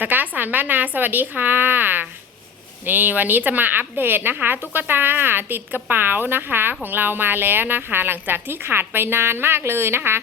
ตะก้าสารบ้านนาสวัสดีค่ะ นี่วันนี้จะมาอัปเดตนะคะ ตุ๊กตาติดกระเป๋านะคะของเรามาแล้วนะคะ หลังจากที่ขาดไปนานมากเลยนะคะ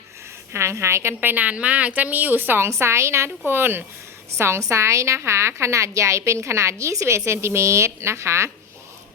ห่างหายกันไปนานมาก จะมีอยู่ 2 ไซส์นะทุกคน2ไซส์นะคะ ขนาดใหญ่เป็นขนาด 21เซนติเมตรนะคะ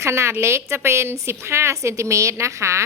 ขนาดเล็กจะเป็น 15เซนติเมตรนะคะ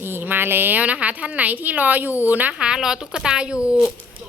นี่มาแล้วนะคะ ท่านไหนที่รออยู่นะคะ รอตุ๊กตาอยู่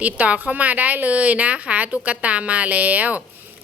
ติดต่อเข้ามาได้เลยนะคะ ตุ๊กตามาแล้ว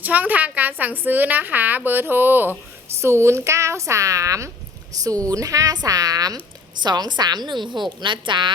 ช่องทางการสั่งซื้อนะคะ เบอร์โทร 093 053 2316 นะจ๊ะ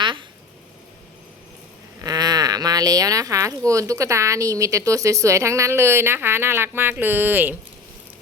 อ่ามาแล้วนะคะ ทุกคนตุ๊กตานี่มีแต่ตัวสวยๆ ทั้งนั้นเลยนะคะ น่ารักมากเลย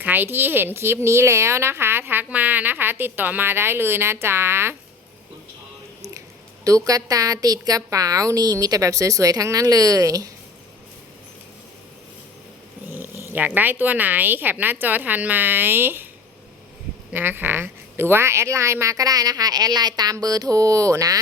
ใครที่เห็นคลิปนี้แล้วนะคะ ทักมานะคะ ติดต่อมาได้เลยนะจ๊ะ ตุ๊กตาติดกระเป๋านี่มีแต่แบบสวยๆทั้งนั้นเลย อยากได้ตัวไหนแคปหน้าจอทันไหมนะคะ หรือว่าแอดไลน์มาก็ได้นะคะ แอดไลน์ตามเบอร์โทรนะ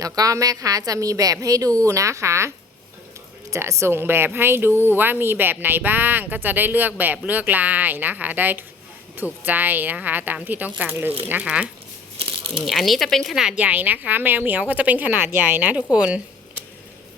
แล้วก็แม่ค้าจะมีแบบให้ดูนะคะ จะส่งแบบให้ดูว่ามีแบบไหนบ้าง ก็จะได้เลือกแบบเลือกลายนะคะ ได้ถูกใจนะคะ ตามที่ต้องการเลยนะคะ นี่อันนี้จะเป็นขนาดใหญ่นะคะ แมวเหมียวก็จะเป็นขนาดใหญ่นะทุกคน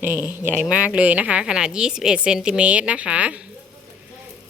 นี่ใหญ่มากเลยนะคะ ขนาด 21เซนติเมตรนะคะ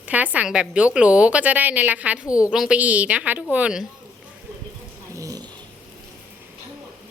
ถ้าสั่งแบบยกโหลก็จะได้ในราคาถูกลงไปอีกนะคะ ทุกคน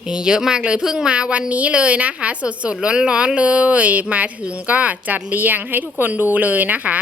นี่เยอะมากเลยเพิ่งมาวันนี้เลยนะคะ สดสดร้อนร้อนเลย มาถึงก็จัดเรียงให้ทุกคนดูเลยนะคะ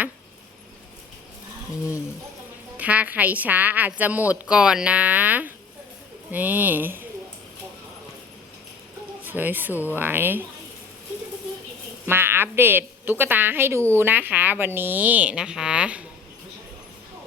นี่ถ้าใครช้าอาจจะหมดก่อนนะ นี่ สวยๆ มาอัปเดตตุ๊กตาให้ดูนะคะวันนี้นะคะ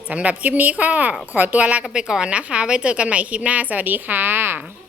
สำหรับคลิปนี้ก็ขอตัวลากันไปก่อนนะคะ ไว้เจอกันใหม่คลิปหน้า สวัสดีค่ะ